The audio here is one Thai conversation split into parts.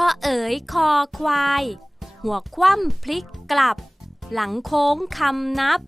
ข้อเอ๋ยคอควาย หัวคว่ำพลิกกลับ หลังโค้งคำนับ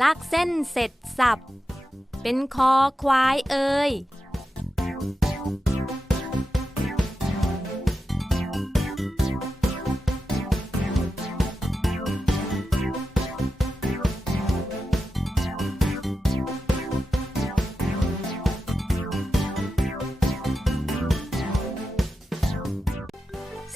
ลากเส้นเสร็จสับ เป็นคอควายเอ๋ย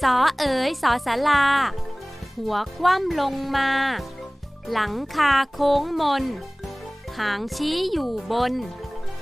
สอเอ๋ยสอสาลา หัวคว่ำลงมา หลังคาโค้งมน หางชี้อยู่บน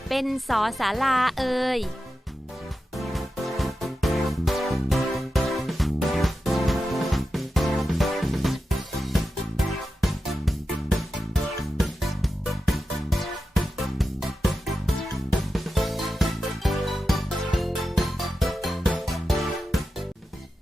เป็นสอสาลาเอ่ย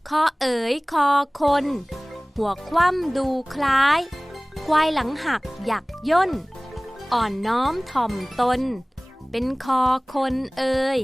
คอเอ๋ยคอคน หัวคว่ำดูคล้าย ควายหลังหักหยักย่น อ่อนน้อมถ่อมตน เป็นคอคนเอ่ย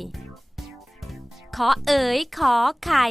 ขอเอ๋ยขอไข่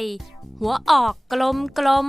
หัวออกกลมกลม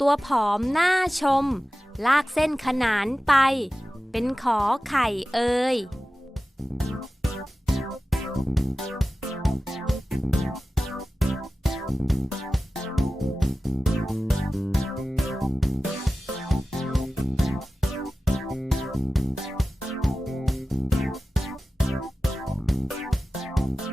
ตัวผอมหน้าชม ลากเส้นขนานไป เป็นขอไข่เอ่ย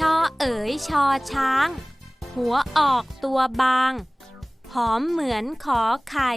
ชอเอ๋ยชอช้าง หัวออกตัวบางผอมเหมือนขอไข่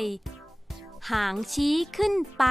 หางชี้ขึ้นไป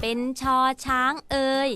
เป็นชอช้างเอ๋ย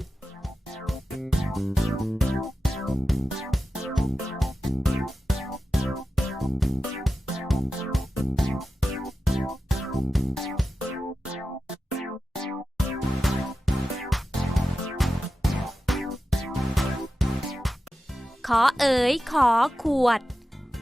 ขอเอ๋ยขอขวด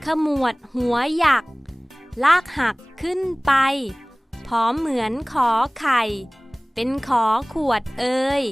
ขมวดหัวหยัก ลากหักขึ้นไป พร้อมเหมือนขอไข่ เป็นขอขวดเอ่ย